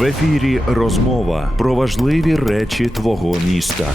В ефірі розмова про важливі речі твого міста.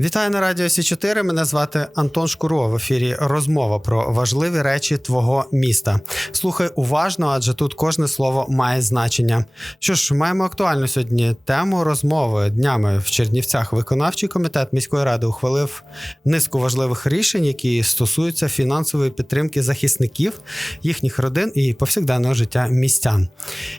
Вітаю на радіо Сі 4 Мене звати Антон Шкуро. В ефірі розмова про важливі речі твого міста. Слухай уважно, адже тут кожне слово має значення. Що ж, маємо актуальну сьогодні тему розмови днями в Чернівцях. Виконавчий комітет міської ради ухвалив низку важливих рішень, які стосуються фінансової підтримки захисників, їхніх родин і повсякденного життя містян.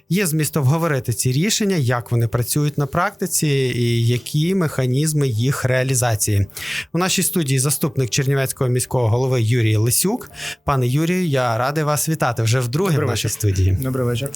Є зміст обговорити ці рішення, як вони працюють на практиці і які механізми їх реалізації. У нашій студії заступник Чернівецького міського голови Юрій Лисюк. Пане Юрію, я радий вас вітати вже вдруге Добрий в нашій вечір. студії. Добрий вечір.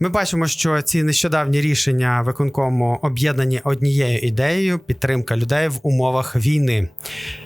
Ми бачимо, що ці нещодавні рішення виконкому об'єднані однією ідеєю підтримка людей в умовах війни.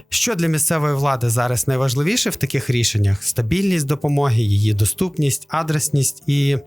Що для місцевої влади зараз найважливіше в таких рішеннях: стабільність допомоги, її доступність, адресність і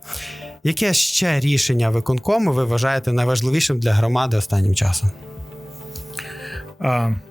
яке ще рішення виконкому ви вважаєте найважливішим для громади останнім часом?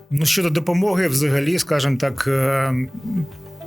Ну щодо допомоги, взагалі, скажімо так.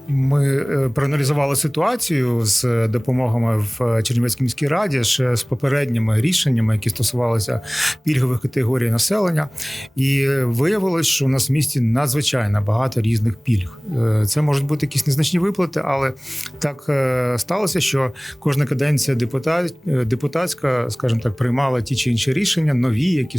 Е, Ми е, проаналізували ситуацію з допомогами в Чернівецькій міській раді ще з попередніми рішеннями, які стосувалися пільгових категорій населення, і виявилось, що у нас в місті надзвичайно багато різних пільг. Е, Це можуть бути якісь незначні виплати, але так е, сталося, що кожна каденція депутат, е, депутатська, скажімо так, приймала ті чи інші рішення, нові, які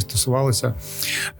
стосувалися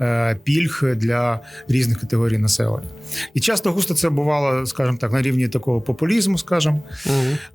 е, пільг для різних категорій населення. І часто густо це бувало, скажімо так, на рівні такого популізму, скажімо.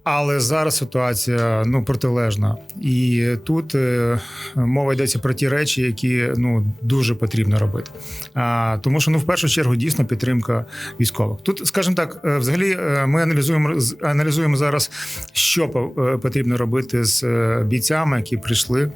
Але зараз ситуація ну протилежна, і тут е, мова йдеться про ті речі, які ну дуже потрібно робити. А тому, що ну в першу чергу дійсно підтримка військових. Тут, скажімо так, е, взагалі, е, ми аналізуємо аналізуємо зараз, що по- потрібно робити з бійцями, які прийшли,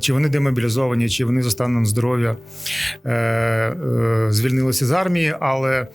чи вони демобілізовані, чи вони за станом здоров'я звільнилися з армії. Але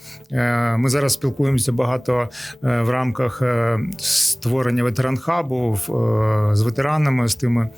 ми зараз спілкуємося багато е, в рамках е, створення ветеран-хабу е, з ветеранами, з тими.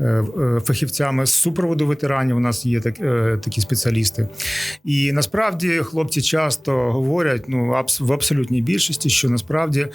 Е, е, Фахівцями з супроводу ветеранів у нас є так, е, такі спеціалісти, і насправді хлопці часто говорять ну в абсолютній більшості, що насправді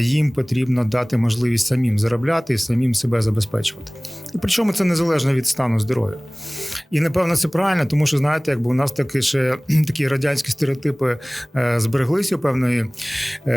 їм потрібно дати можливість самим заробляти і самим себе забезпечувати. І причому це незалежно від стану здоров'я. І напевно це правильно, тому що знаєте, якби у нас таки ще такі радянські стереотипи збереглися у певної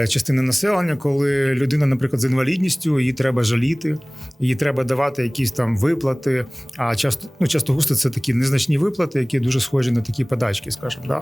частини населення, коли людина, наприклад, з інвалідністю, її треба жаліти, їй треба давати якісь там виплати. А часто ну часто густо це такі незначні виплати, які дуже схожі на такі подачки, скажімо. Да?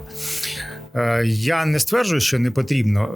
Е, Я не стверджую, що не потрібно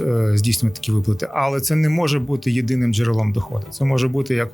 е, е, здійснювати такі виплати, але це не може бути єдиним джерелом доходу. Це може бути як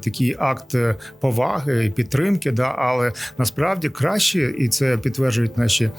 такий акт поваги і підтримки. Да, але насправді краще, і це підтверджують наші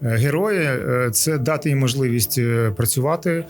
герої. Це дати їм можливість працювати,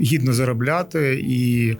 гідно заробляти і.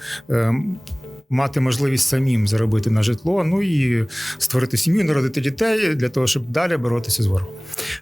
Мати можливість самим заробити на житло, ну і створити сім'ю, народити дітей для того, щоб далі боротися з ворогом.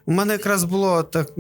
У мене якраз було так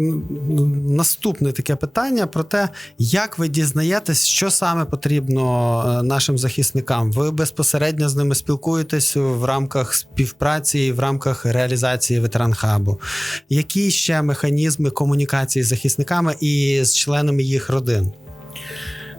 наступне таке питання про те, як ви дізнаєтесь, що саме потрібно е, нашим захисникам. Ви безпосередньо з ними спілкуєтесь в рамках співпраці і в рамках реалізації ветеранхабу. Які ще механізми комунікації з захисниками і з членами їх родин?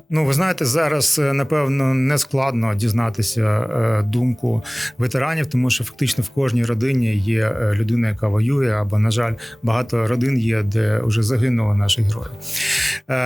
Ну, ви знаєте, зараз е, напевно не складно дізнатися е, думку ветеранів, тому що фактично в кожній родині є е, людина, яка воює, або, на жаль, багато родин є, де вже загинули наші герої.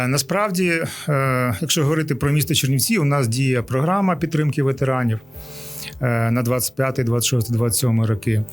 Насправді, якщо говорити про місто Чернівці, у нас діє програма підтримки ветеранів. На 25, 26, 27 роки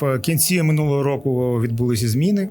в кінці минулого року відбулися зміни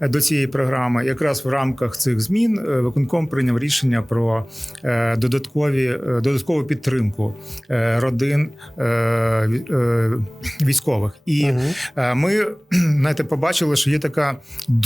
до цієї програми. Якраз в рамках цих змін е, виконком прийняв рішення про е, додаткові е, додаткову підтримку е, родин е, ві- е, військових. І е, ми знаєте, побачили, що є така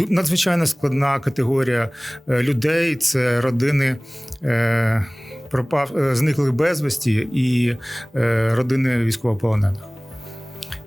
надзвичайно складна категорія е, людей. Це родини. е, Пропав е, зниклих безвісті і е, родини військовополонених.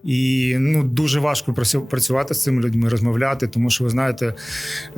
І ну дуже важко працю- працювати з цими людьми, розмовляти, тому що ви знаєте,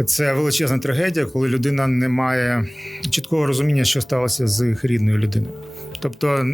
це величезна трагедія, коли людина не має чіткого розуміння, що сталося з їх рідною людиною. Тобто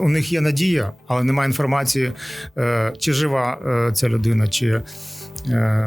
у них є надія, але немає інформації, е, чи жива е, ця людина, чи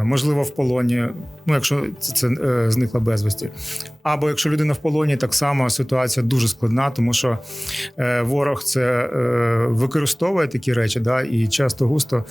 можливо, в полоні, ну якщо це, це е, зникла безвісті. Або якщо людина в полоні, так само ситуація дуже складна, тому що е, ворог це е, використовує такі речі, да, і часто густо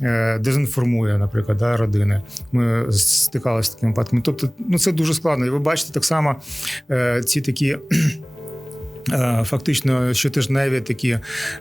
е, дезінформує, наприклад, да, родини. Ми стикалися з такими випадками. Тобто, ну це дуже складно. І ви бачите так само е, ці такі. Е, Фактично, щотижневі такі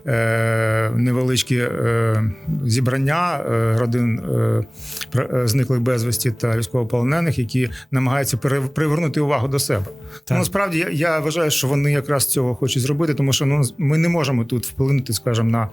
е, невеличкі е, зібрання родин е, зниклих безвісті та військовополонених, які намагаються привернути увагу до себе. Ну, насправді я, я вважаю, що вони якраз цього хочуть зробити, тому що ну ми не можемо тут вплинути, скажімо, на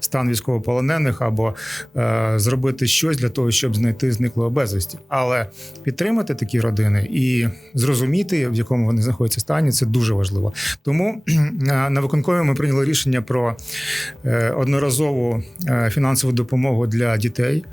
стан військовополонених або е, зробити щось для того, щоб знайти зниклого безвісті. Але підтримати такі родини і зрозуміти, в якому вони знаходяться стані, це дуже важливо. Тому на на виконкомі ми прийняли рішення про е, одноразову е, фінансову допомогу для дітей.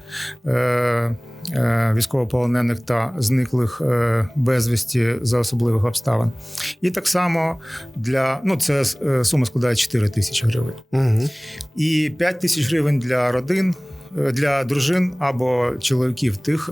Е, Військовополонених та зниклих безвісті за особливих обставин, і так само для ну це сума складає 4 тисячі гривень Угу. і 5 тисяч гривень для родин, для дружин або чоловіків тих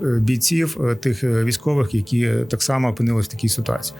бійців, е, тих е, військових, які так само опинилися в такій ситуації.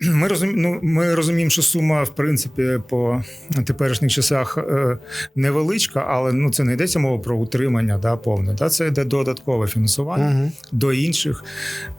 Ми розуміємо, ну, ми розуміємо, що сума, в принципі, по теперішніх часах е, невеличка, але ну це не йдеться мова про утримання да, повне. Да, це йде додаткове фінансування Угу. до інших,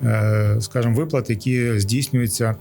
е, скажімо, виплат, які здійснюються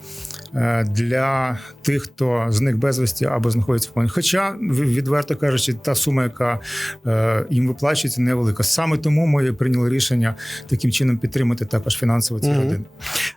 е, для тих, хто зник безвісті або знаходиться в полоні. Хоча, відверто кажучи, та сума, яка е, їм виплачується, невелика. Саме тому ми прийняли рішення таким чином підтримати також фінансово ці Мгм. родини.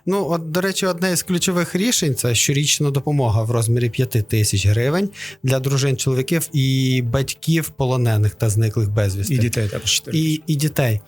Ну, от, до речі, одне із ключових рішень це щорічна допомога в розмірі 5 тисяч гривень для дружин, чоловіків і батьків полонених та зниклих безвісти. І дітей також чотири. і, і дітей.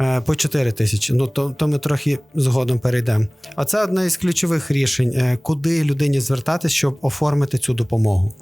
Е, По 4 тисячі. Ну то, то ми трохи згодом перейдемо. А це одне із ключових рішень, е, куди людині звертатись, щоб оформити цю допомогу.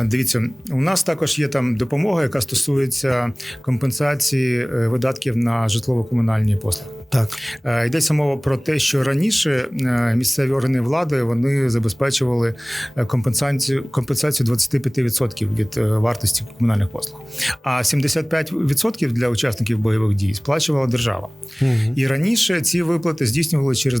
Дивіться, у нас також є там допомога, яка стосується компенсації е, видатків на житлово-комунальні послуги. Так. Е, Йдеться мова про те, що раніше е, місцеві органи влади вони забезпечували е, компенсацію компенсацію 25% від вартості комунальних послуг, а 75% для учасників бойових дій сплачувала держава. Угу. І раніше ці виплати здійснювали через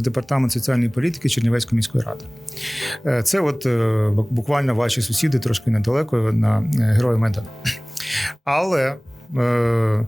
департамент соціальної політики Чернівецької міської ради. Це от буквально ваші сусіди трошки недалеко на Герої Майдану. Але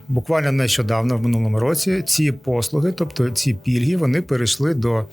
буквально нещодавно, в минулому році, ці послуги, тобто ці пільги, вони перейшли до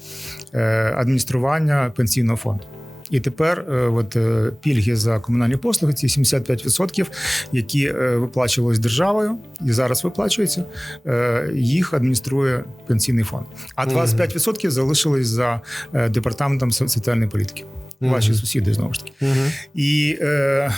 е, адміністрування пенсійного фонду. І тепер е, от, е, пільги за комунальні послуги, ці 75%, які е, виплачувались державою і зараз виплачуються, е, їх адмініструє пенсійний фонд. А Мгм. 25% залишились за е, департаментом соціальної політики. Ваші Мгм. сусіди знову ж таки. Угу. І е,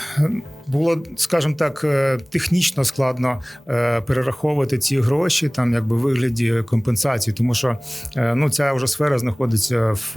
було, скажімо так, е, технічно складно е, перераховувати ці гроші там, якби в вигляді компенсації, тому що е, ну ця вже сфера знаходиться в,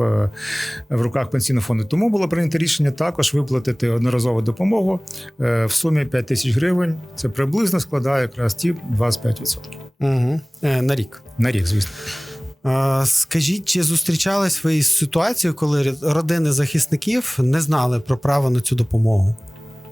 в руках пенсійного фонду. Тому було прийнято рішення також виплатити одноразову допомогу е, в сумі 5 тисяч гривень. Це приблизно складає якраз ті 25% Угу. Е, на рік. на рік, звісно. Е, Скажіть, чи зустрічались ви із ситуацією, коли родини захисників не знали про право на цю допомогу?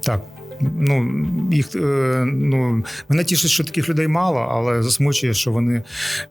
Так. Ну їх е, ну мене тішить, що таких людей мало, але засмучує, що вони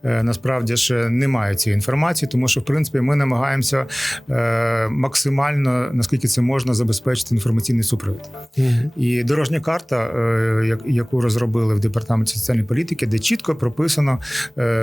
е, насправді ще не мають цієї інформації, тому що в принципі ми намагаємося е, максимально наскільки це можна забезпечити інформаційний супровід. Угу. І дорожня карта, яку розробили в департаменті соціальної політики, де чітко прописано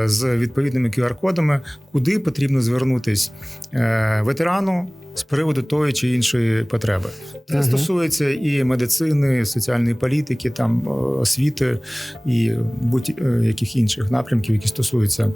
з відповідними QR-кодами, куди потрібно звернутись е, ветерану. З приводу тої чи іншої потреби це Мгм. стосується і медицини, соціальної політики, там е, освіти і будь-яких інших напрямків, які стосуються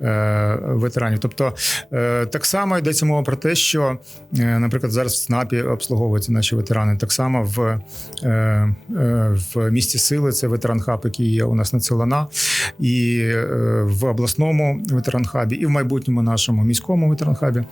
е, ветеранів. Тобто е, так само йдеться мова про те, що, е, наприклад, зараз в СНАПі обслуговуються наші ветерани. Так само в, е, е, в місті сили це ветеран хаб, який є у нас на Целана, і е, в обласному ветеран хабі, і в майбутньому нашому міському ветеран хабі.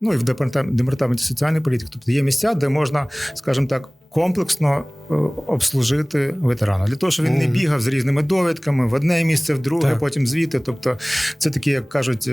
Ну і в департам- департаменті департаменті соціальної політики. Тобто є місця, де можна, скажімо так, комплексно е, обслужити ветерана для того, щоб він не бігав з різними довідками в одне місце, в друге, Так. потім звідти. Тобто, це такий, як кажуть,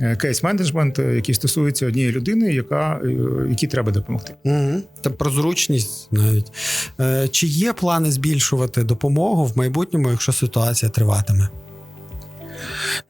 кейс-менеджмент, який стосується однієї людини, яка е, якій треба допомогти. Угу. Та про зручність навіть. Е, чи є плани збільшувати допомогу в майбутньому, якщо ситуація триватиме?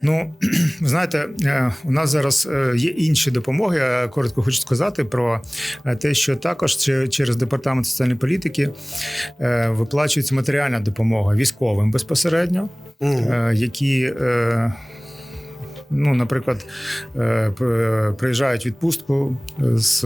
Ну, знаєте, е, у нас зараз е, є інші допомоги. Я коротко хочу сказати про е, те, що також через департамент соціальної політики е, виплачується матеріальна допомога військовим безпосередньо, е, які. Е, Ну, наприклад, е, приїжджають відпустку з,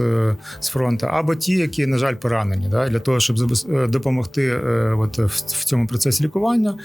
з фронту, або ті, які, на жаль, поранені, да, для того, щоб е, допомогти е, от, в, цьому процесі лікування,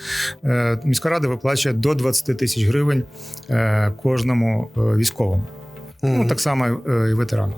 е, міська рада виплачує до 20 тисяч гривень е, кожному е, військовому. Ну, так само е, і ветерану.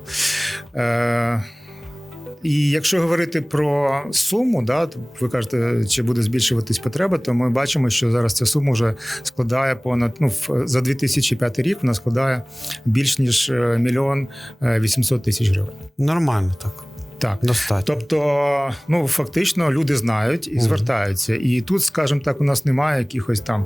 Е, і якщо говорити про суму, да, то ви кажете, чи буде збільшуватись потреба, то ми бачимо, що зараз ця сума вже складає понад ну за 2005 рік вона складає більш ніж е, мільйон е, 800 тисяч гривень. Нормально так. Так. Достатньо. Тобто, ну фактично люди знають і звертаються. І тут, скажімо так, у нас немає якихось там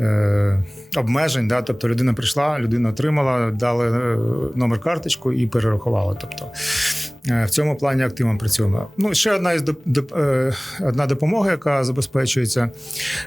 е, обмежень. Да? Тобто людина прийшла, людина отримала, дали е, номер карточку і перерахувала. Тобто е, в цьому плані активно працюємо. Ну, ще одна із доп- доп- е, одна допомога, яка забезпечується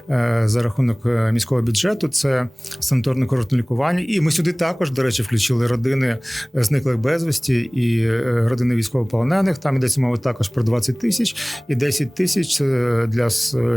е, за рахунок е, міського бюджету, це санаторне курортне лікування. І ми сюди також, до речі, включили родини е, зниклих безвісті і е, родини військовополонених. Там йдеться мова також про 20 тисяч і 10 тисяч е, для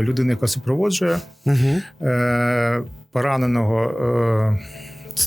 людини, яка супроводжує Угу. е, пораненого. е,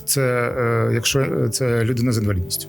Це е, якщо це людина з інвалідністю.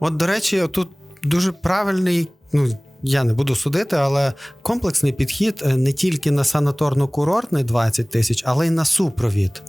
От, до речі, тут дуже правильний, ну. Я не буду судити, але комплексний підхід е, не тільки на санаторно-курортний 20 тисяч, але й на супровід.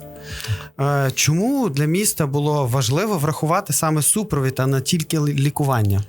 Е, Чому для міста було важливо врахувати саме супровід, а не тільки лікування?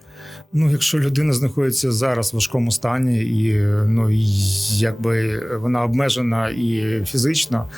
Ну, якщо людина знаходиться зараз в важкому стані, і ну і якби вона обмежена і фізично,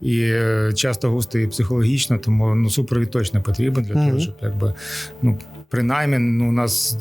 і е, часто густо і психологічно, тому ну супровід точно потрібен для Мгм. того, щоб якби ну. Принаймні, ну у нас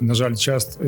на жаль, часто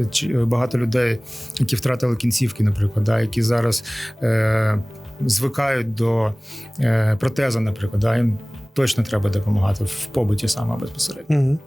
багато людей, які втратили кінцівки, наприклад, да, які зараз е, звикають до е, протеза, наприклад, да, їм точно треба допомагати в побуті саме безпосередньо. Угу.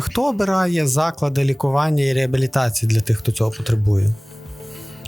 Хто обирає заклади лікування і реабілітації для тих, хто цього потребує?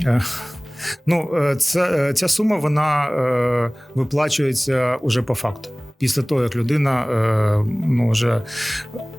Е, Ну, е, це, е, ця сума вона е, виплачується уже по факту. Після того, як людина е, ну, вже,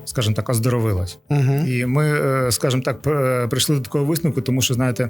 скажімо так, оздоровилась. Угу. І ми, е, скажімо так, прийшли до такого висновку, тому що, знаєте,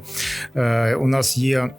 е, у нас є.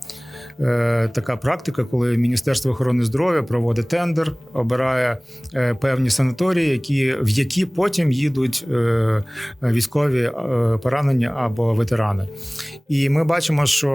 е, Така практика, коли Міністерство охорони здоров'я проводить тендер, обирає е, певні санаторії, які, в які потім їдуть е, військові е, поранені або ветерани. І ми бачимо, що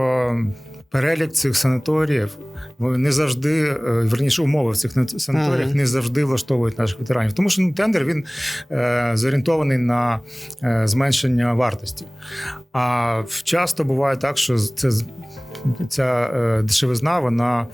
перелік цих санаторіїв не завжди, е, верніше, умови в цих на- санаторіях ага. не завжди влаштовують наших ветеранів. Тому що ну, тендер він е, зорієнтований на е, зменшення вартості. А часто буває так, що це ця е, дешевизна, вона,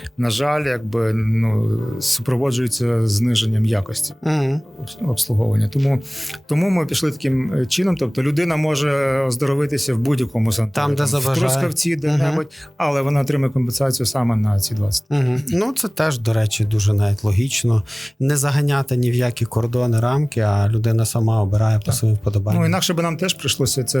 на жаль, якби ну, супроводжується зниженням якості обс- обслуговування. Тому, тому ми пішли таким е, чином. Тобто людина може оздоровитися в будь-якому санаторії. Там, де в. Трускавці, де-небудь, але вона отримає компенсацію саме на ці 20. Угу. Ну, це теж, до речі, дуже навіть логічно. Не заганяти ні в які кордони, рамки, а людина сама обирає по Так. своїм вподобанням. Ну інакше би нам теж прийшлося це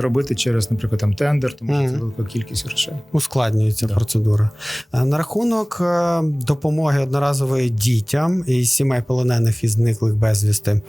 робити через, наприклад, там тендер, тому що це велика кількість грошей. Ускладнюється Да. процедура. Е, На рахунок е, допомоги одноразової дітям із сімей полонених і зниклих безвісти.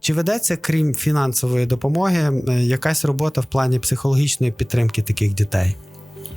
Чи ведеться, крім фінансової допомоги, е, якась робота в плані психологічної підтримки таких дітей?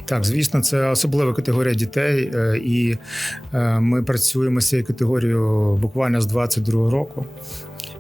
Так, звісно, це особлива категорія дітей, і ми працюємо з цією категорією буквально з 22 року.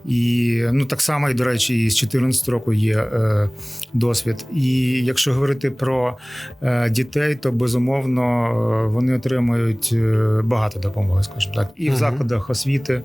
І ну так само, і до речі, і з 14 року є е, досвід. І якщо говорити про е, дітей, то безумовно е, вони отримують е, багато допомоги, скажімо так, і в Мгм. закладах освіти,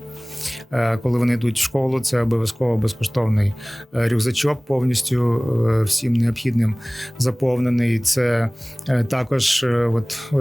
е, коли вони йдуть в школу, це обов'язково безкоштовний рюкзачок повністю е, всім необхідним заповнений. Це е, також е, от.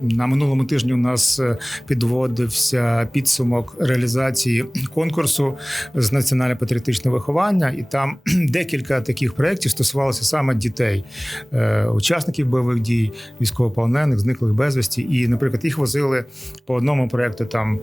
На минулому тижні у нас е, підводився підсумок реалізації конкурсу з національне патріотичне виховання, і там декілька таких проєктів стосувалося саме дітей, е, учасників бойових дій, військовополонених, зниклих безвісті. І, наприклад, їх возили по одному проєкту там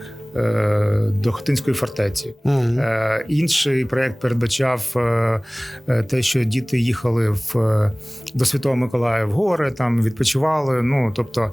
до Хотинської фортеці. Е, Інший проект передбачав е, е, те, що діти їхали в е, до Святого Миколая в гори, там відпочивали. Ну тобто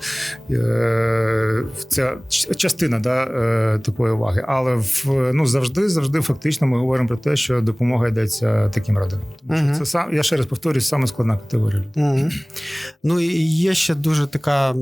е, це частина да, е, такої уваги. Але в ну завжди, завжди фактично ми говоримо про те, що допомога йдеться таким родинам. Тому що це сам я ще раз повторюсь, саме складна категорія. Мгм. Ну і є ще дуже така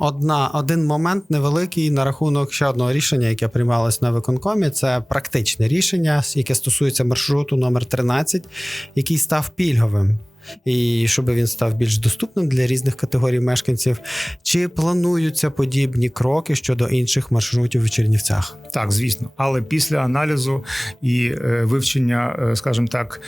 одна один момент невеликий на рахунок ще одного рішення, яке приймалось на виконкомі. Це практичне рішення, яке стосується маршруту номер 13, який став пільговим. І щоб він став більш доступним для різних категорій мешканців, чи плануються подібні кроки щодо інших маршрутів у Чернівцях? Так, звісно, але після аналізу і е, вивчення, е, скажімо так,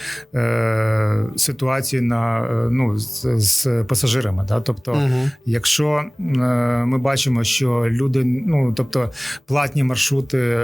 е, ситуації на ну з, з пасажирами, да, тобто. Угу. Якщо ми бачимо, що люди, ну тобто платні маршрути,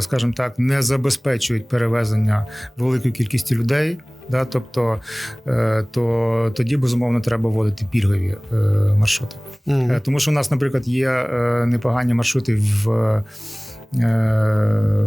скажімо так, не забезпечують перевезення великої кількості людей. Да, тобто, е, то тоді безумовно треба вводити пільгові е, маршрути. Е, Тому що у нас, наприклад, є е, непогані маршрути в, е,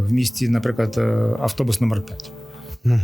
в місті, наприклад, автобус номер 5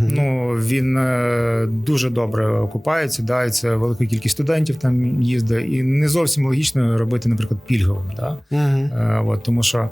Ну він е, дуже добре окупається. Да, і це велика кількість студентів там їздить, і не зовсім логічно робити, наприклад, пільговим. Да? Е, от, тому що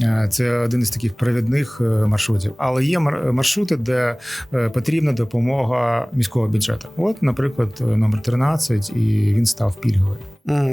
е, це один із таких провідних е, маршрутів. Але є мар- маршрути, де е, потрібна допомога міського бюджету. От, наприклад, номер 13, і він став пільговий.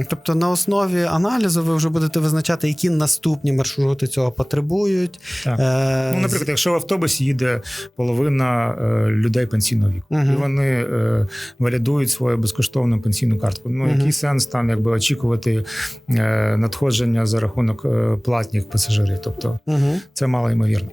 Тобто на основі аналізу ви вже будете визначати, які наступні маршрути цього потребують. Так. Е, Ну, наприклад, якщо в автобусі їде половина е, людей пенсійного віку, Мгм. і вони е, валідують свою безкоштовну пенсійну картку. Ну Мгм. який сенс там якби очікувати е, надходження за рахунок е, платних пасажирів? Тобто Угу. це мало ймовірно.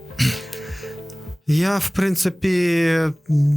Я, в принципі,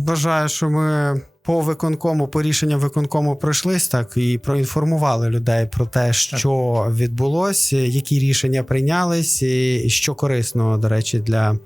бажаю, що ми по виконкому, по рішенням виконкому пройшлись так і проінформували людей про те, що відбулося, які рішення прийнялись, і що корисно, до речі, для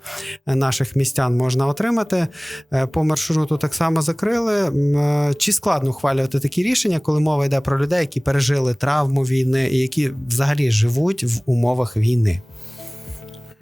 наших містян можна отримати. Е, По маршруту так само закрили. Е, Чи складно ухвалювати такі рішення, коли мова йде про людей, які пережили травму війни і які взагалі живуть в умовах війни?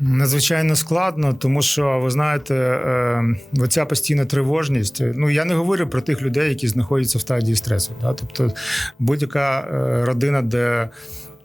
Надзвичайно складно, тому що ви знаєте, е, оця постійна тривожність. Ну я не говорю про тих людей, які знаходяться в стадії стресу. Да? Тобто будь-яка е, родина, де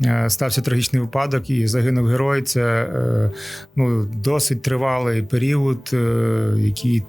е, стався трагічний випадок і загинув герой, це е, ну, досить тривалий період, е, який.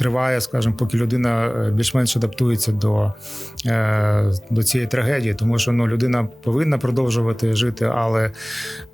Триває, скажімо, поки людина е, більш-менш адаптується до, е, до цієї трагедії, тому що ну, людина повинна продовжувати жити, але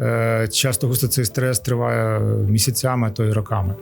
е, часто густо цей стрес триває місяцями, то й роками.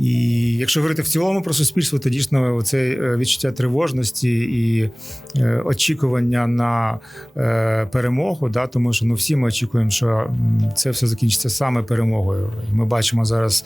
І якщо говорити в цілому про суспільство, то дійсно це відчуття тривожності і е, очікування на е, перемогу, да, тому що ну всі ми очікуємо, що це все закінчиться саме перемогою. І ми бачимо зараз,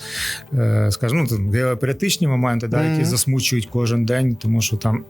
е, скажімо, ну, геополітичні моменти, да, які Мгм. засмучують кожен день, тому що там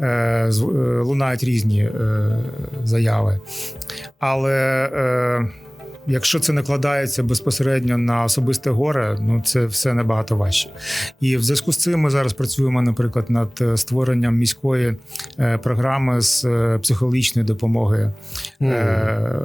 е, е, лунають різні е, заяви. Але е, якщо це накладається безпосередньо на особисте горе, ну це все набагато важче. І в зв'язку з цим ми зараз працюємо, наприклад, над е, створенням міської е, програми з е, психологічної допомоги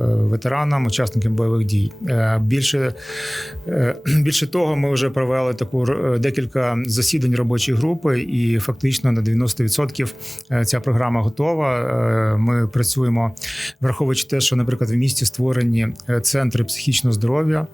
ветеранам, учасникам бойових дій. Більше, більше того, ми вже провели таку декілька засідань робочої групи, і фактично на 90% е, ця програма готова. Ми працюємо, враховуючи те, що, наприклад, в місті створені е, центри психічного здоров'я.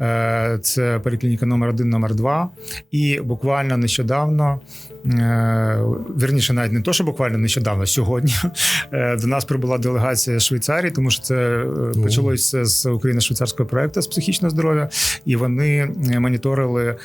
Е, Це поліклініка номер 1 номер 2 І буквально нещодавно. е, Вірніше, навіть не то, що буквально нещодавно, сьогодні е, до нас прибула делегація Швейцарії, тому що це почалося з україно-швейцарського проекту з психічного здоров'я, і вони моніторили,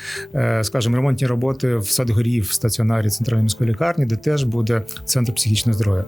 скажімо, ремонтні роботи в Садгорі в стаціонарі центральної міської лікарні, де теж буде центр психічного здоров'я.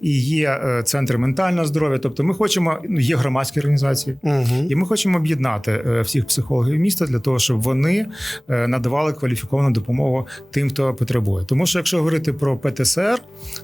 І є центр ментального здоров'я. Тобто, ми хочемо, ну є громадські організації. Угу. І ми хочемо об'єднати е, всіх психологів міста для того, щоб вони е, надавали кваліфіковану допомогу тим, хто потребує. Тому що якщо говорити про ПТСР,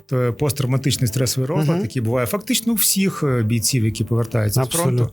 то посттравматичний стресовий розлад, Мгм. який буває фактично у всіх е, бійців, які повертаються з фронту,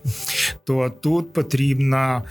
то тут потрібна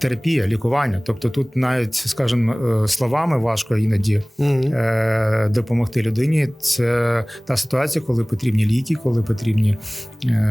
терапія, лікування. Тобто, тут навіть, скажімо, словами важко іноді е, допомогти людині. Це та ситуація, коли потрібні ліки, коли потрібні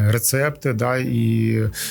рецепти. Да, і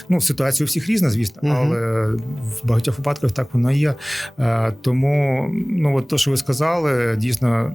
ну, ситуація у всіх різна, звісно, Мгм. але в багатьох випадках так воно є. Е, тому, ну от то, що ви сказали, дійсно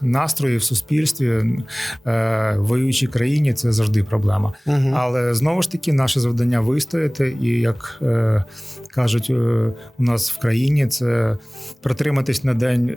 настрої в суспільстві е, в воюючій країні це завжди проблема. Мгм. Але знову ж таки, наше завдання вистояти, і як е, кажуть у нас в країні, це протриматись на день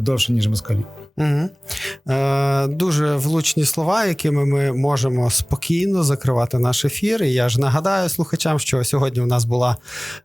довше, ніж москалі. Угу. Е, дуже влучні слова, якими ми можемо спокійно закривати наш ефір. І я ж нагадаю слухачам, що сьогодні у нас була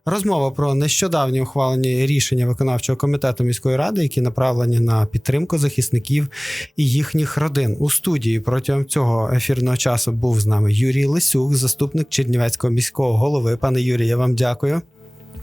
розмова про нещодавні ухвалені рішення виконавчого комітету міської ради, які направлені на підтримку захисників і їхніх родин. У студії протягом цього ефірного часу був з нами Юрій Лисюк, заступник Чернівецького міського голови. Пане Юрій, я вам дякую.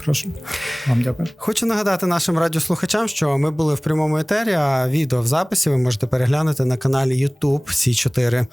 Прошу вам дякую. Хочу нагадати нашим радіослухачам, що ми були в прямому етері, а відео в записі ви можете переглянути на каналі YouTube Сі 4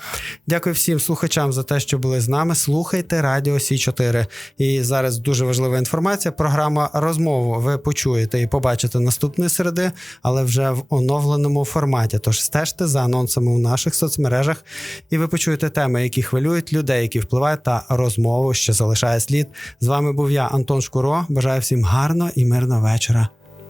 Дякую всім слухачам за те, що були з нами. Слухайте Радіо Сі 4 І зараз дуже важлива інформація. Програма розмову ви почуєте і побачите наступної середи, але вже в оновленому форматі. Тож стежте за анонсами у наших соцмережах, і ви почуєте теми, які хвилюють людей, які впливають, та розмову, що залишає слід. З вами був я, Антон Шкуро. Бажаю всім гарного і мирного вечора.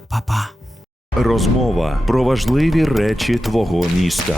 Па-па. Розмова про важливі речі твого міста.